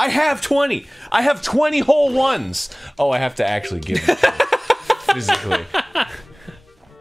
I have 20. I have 20 whole ones. Oh, I have to actually give them physically.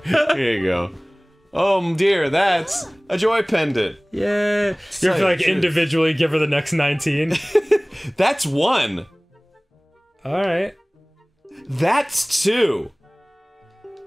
Here you go. Oh dear, that's a joy pendant. Yeah. You have to like, individually give her the next 19. That's one. Alright. That's two.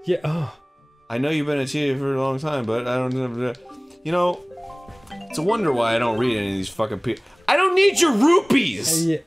Yeah. Oh. I know you've been a cheater for a long time, but I don't. Know. You know, it's a wonder why I don't read any of these fucking people. I don't need your rupees. Uh, yeah.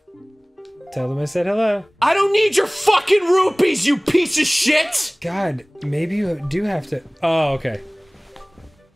Tell them I said hello. I don't need your fucking rupees, you piece of shit. God, maybe you do have to. Oh, okay.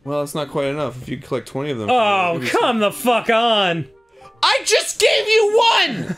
Well, that's not quite enough. If you collect twenty of them. Oh, come the fuck on! I just gave you one.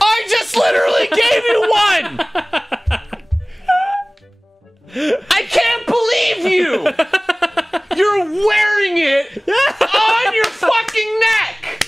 I just literally gave you one. I can't believe you. It on your fucking neck.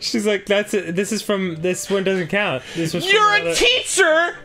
She's like, that's it. This is from. This one doesn't count. This was. You're a teacher.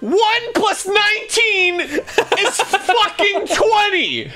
One plus nineteen is fucking twenty.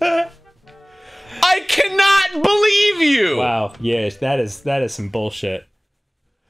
I cannot believe you. Wow. Yes, that is that is some bullshit.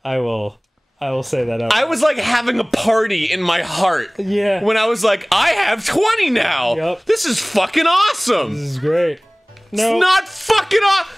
I will. I will say that out. I was like having a party in my heart. Yeah. When I was like, I have 20 now. Yup. This is fucking awesome. This is great. No. It's not fucking aw-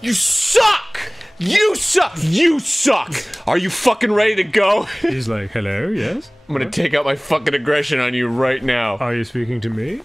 You suck. You suck. You suck. Are you fucking ready to go? He's like, hello. Yes. I'm gonna take out my fucking aggression on you right now. Are you speaking to me?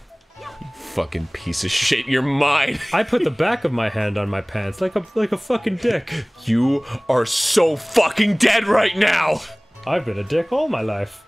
Fucking piece of shit. You're mine. I put the back of my hand on my pants like a like a fucking dick. You are so fucking dead right now. I've been a dick all my life.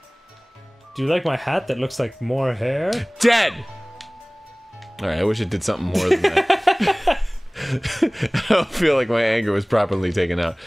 Do you like my hat that looks like more hair? Dead. All right. I wish it did something more than that. I don't feel like my anger was properly taken out.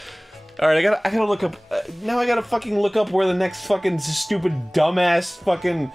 All right, I gotta, I gotta look up. Uh, now I gotta fucking look up where the next fucking stupid dumbass fucking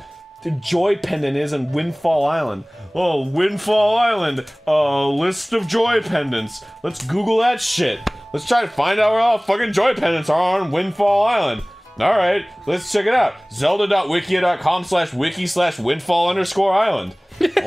joy pendant is on Windfall Island. Oh, Windfall Island, uh, list of joy pendants. Let's Google that shit. Let's try to find out where all the fucking joy pendants are on Windfall Island. All right, let's check it out. Zelda.wikia.com slash wiki slash windfall underscore island. There's.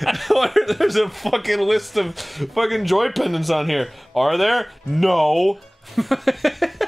I wonder if there's a fucking list of fucking joy pendants on here. Are there? No. it's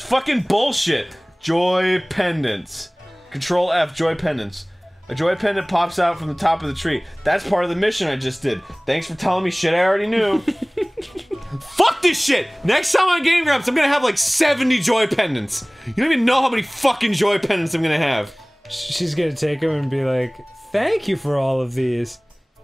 fucking bullshit. Joy pendants. Control F, joy pendants. A joy pendant pops out from the top of the tree. That's part of the mission I just did. Thanks for telling me shit I already knew. Fuck this shit! Next time on Game Grumps, I'm gonna have like 70 joy pendants. You don't even know how many fucking joy pendants I'm gonna have. She's gonna take them and be like, "Thank you for all of these.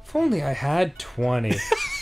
If only I had 20.